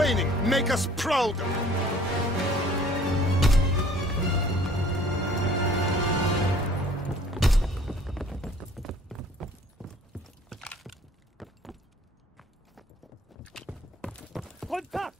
training make us proud. Kontakt!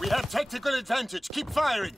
We have tactical advantage. Keep firing.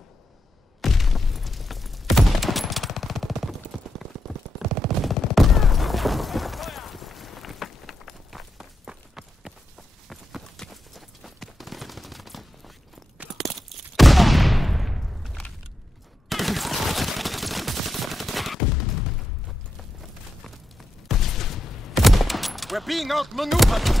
Being outmaneuvered.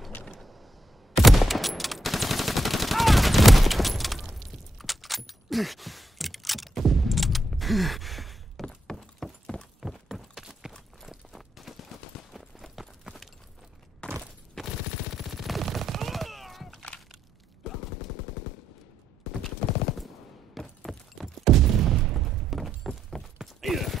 Recon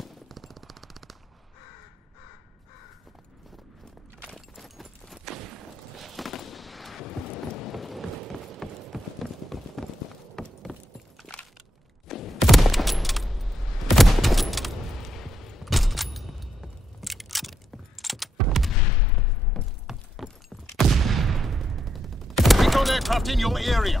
aircraft in your area.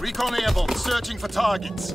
Recon airborne searching for targets.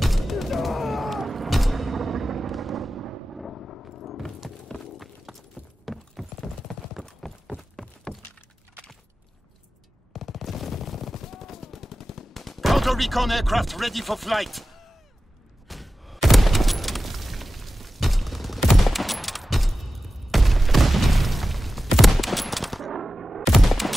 Counter recon aircraft ready for flight.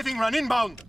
Strafing run inbound.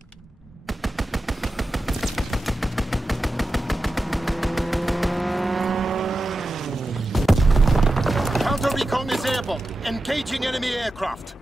Counter recon is airborne. Engaging enemy aircraft.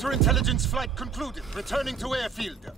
Counterintelligence flight concluded. Returning to airfield.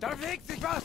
Bewegt sich was!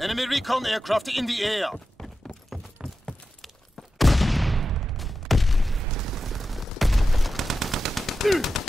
Enemy recon aircraft in the air. Feind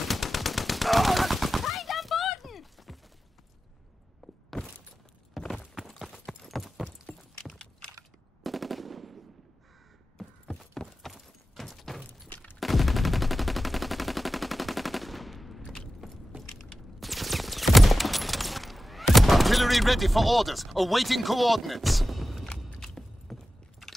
ready for orders, awaiting coordinates.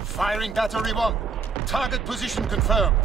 Firing battery one. Target position confirmed.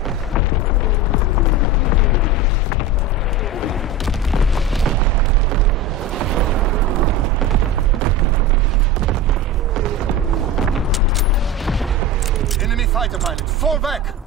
Enemy fighter pilot, fall back!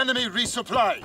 Enemy resupply.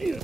Yeah.